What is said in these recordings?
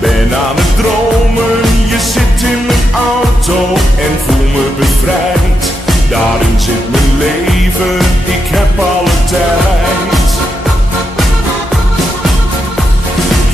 Ben aan het dromen, je zit in mijn auto en voel me bevrijd. Daarin zit mijn leven, ik heb alle tijd.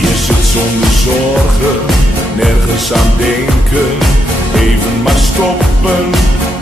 Je zit zonder zorgen, nergens aan denken. Even maar stoppen,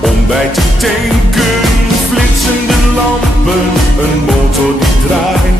om bij te tanken. Flitsende lampen, een motor die draait.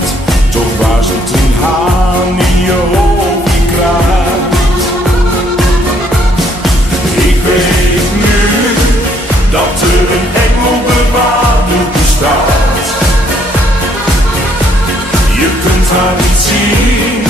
Kunt niet zien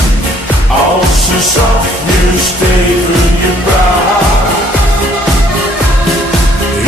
als ze zachtjes tegen je praat.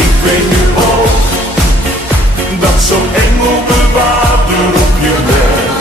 Ik weet nu ook dat zo'n engelbewaarder op je let.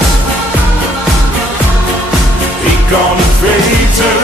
Ik kan het weten,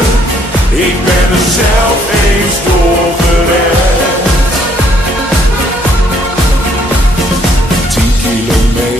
ik ben er zelf eens door gered. Tien kilometer,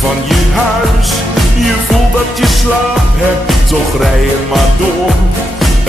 van je huis. Je voelt dat je slaap hebt, toch rij maar door.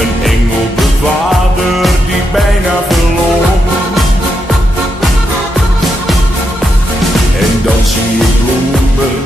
Een engelbewaarder die bijna verloor. En dan zie je bloemen,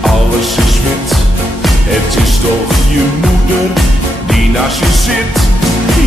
alles is wit. Het is toch je moeder die naast je zit.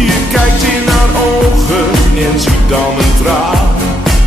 Je kijkt in haar ogen en ziet dan een traan.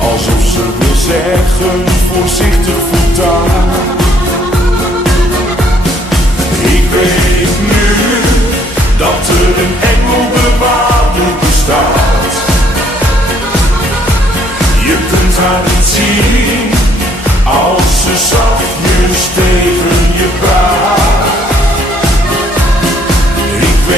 Alsof ze wil zeggen, voorzichtig voortaan.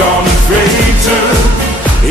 Kan het weten,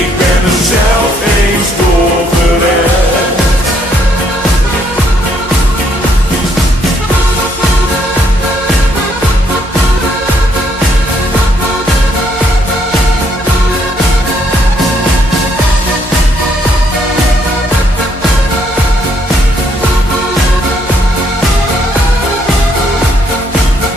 ik ben er zelf eens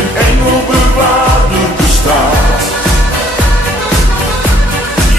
een engelbewaarder bestaat.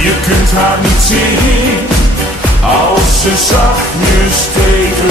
Je kunt haar niet zien als ze zachtjes tegen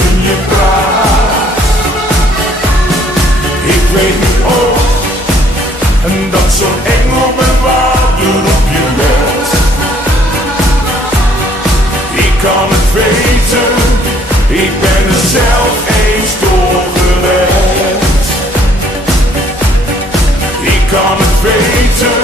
weten,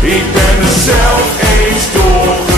ik ben er zelf eens doorgegaan.